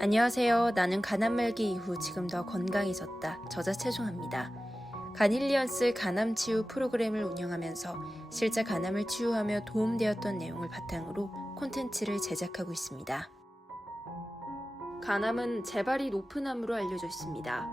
안녕하세요. 나는 간암말기 이후 지금 더 건강해졌다. 저자 최종합니다. 간힐리언스 간암 치유 프로그램을 운영하면서 실제 간암을 치유하며 도움되었던 내용을 바탕으로 콘텐츠를 제작하고 있습니다. 간암은 재발이 높은 암으로 알려져 있습니다.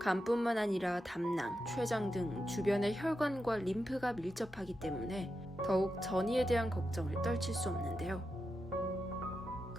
간뿐만 아니라 담낭, 췌장 등 주변의 혈관과 림프가 밀접하기 때문에 더욱 전이에 대한 걱정을 떨칠 수 없는데요.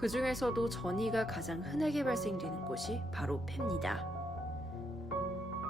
그 중에서도 전이가 가장 흔하게 발생되는 곳이 바로 폐입니다.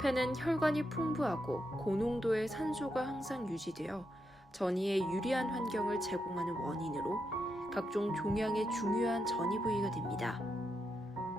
폐는 혈관이 풍부하고 고농도의 산소가 항상 유지되어 전이에 유리한 환경을 제공하는 원인으로 각종 종양의 중요한 전이 부위가 됩니다.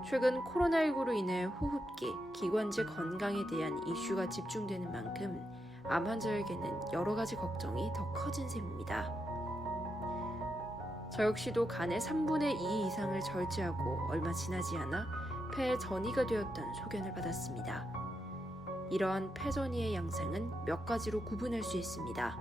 최근 코로나19로 인해 호흡기, 기관지 건강에 대한 이슈가 집중되는 만큼 암 환자에게는 여러 가지 걱정이 더 커진 셈입니다. 저 역시도 간의 3분의 2 이상을 절제하고 얼마 지나지 않아 폐에 전이가 되었다는 소견을 받았습니다. 이러한 폐 전이의 양상은 몇 가지로 구분할 수 있습니다.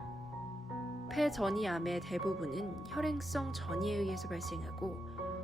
폐 전이암의 대부분은 혈행성 전이에 의해서 발생하고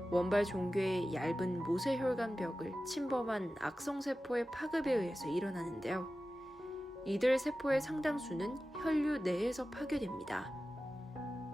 원발 종괴의 얇은 모세혈관 벽을 침범한 악성세포의 파급에 의해서 일어나는데요. 이들 세포의 상당수는 혈류 내에서 파괴됩니다.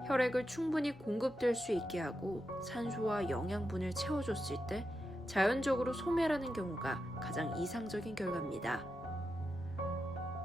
혈액을 충분히 공급될 수 있게 하고 산소와 영양분을 채워줬을 때 자연적으로 소멸하는 경우가 가장 이상적인 결과입니다.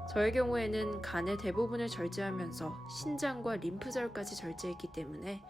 저의 경우에는 간의 대부분을 절제하면서 신장과 림프절까지 절제했기 때문에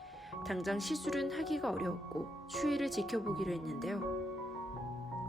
당장 시술은 하기가 어려웠고 추위를 지켜보기로 했는데요.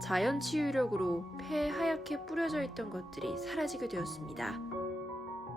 자연 치유력으로 폐에 하얗게 뿌려져 있던 것들이 사라지게 되었습니다.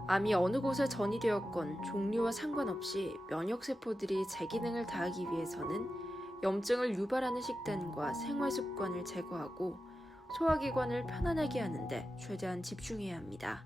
암이 어느 곳에 전이 되었건 종류와 상관없이 면역세포들이 제 기능을 다하기 위해서는 염증을 유발하는 식단과 생활 습관을 제거하고 소화기관을 편안하게 하는데 최대한 집중해야 합니다.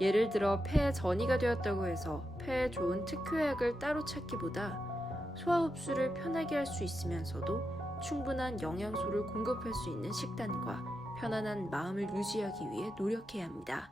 예를 들어 폐에 전이가 되었다고 해서 폐에 좋은 특효약을 따로 찾기보다 소화 흡수를 편하게 할 수 있으면서도 충분한 영양소를 공급할 수 있는 식단과 편안한 마음을 유지하기 위해 노력해야 합니다.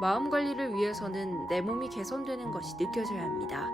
마음 관리를 위해서는 내 몸이 개선되는 것이 느껴져야 합니다.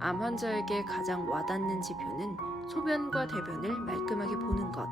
암 환자에게 가장 와닿는 지표는 소변과 대변을 말끔하게 보는 것,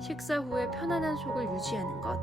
식사 후에 편안한 속을 유지하는 것,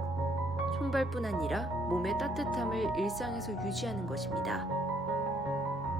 손발뿐 아니라 몸의 따뜻함을 일상에서 유지하는 것입니다.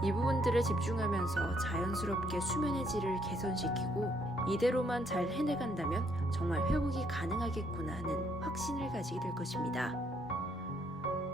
이 부분들에 집중하면서 자연스럽게 수면의 질을 개선시키고 이대로만 잘 해내간다면 정말 회복이 가능하겠구나 하는 확신을 가지게 될 것입니다.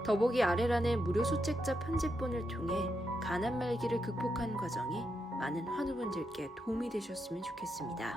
더보기 아래란의 무료 소책자 편집본을 통해 간암 말기를 극복하는 과정이 많은 환우분들께 도움이 되셨으면 좋겠습니다.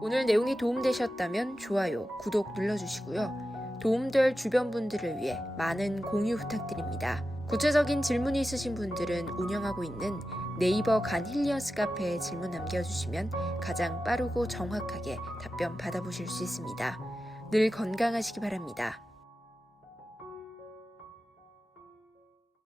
오늘 내용이 도움되셨다면 좋아요, 구독 눌러주시고요. 도움될 주변 분들을 위해 많은 공유 부탁드립니다. 구체적인 질문이 있으신 분들은 운영하고 있는 네이버 간 힐리어스 카페에 질문 남겨주시면 가장 빠르고 정확하게 답변 받아보실 수 있습니다. 늘 건강하시기 바랍니다.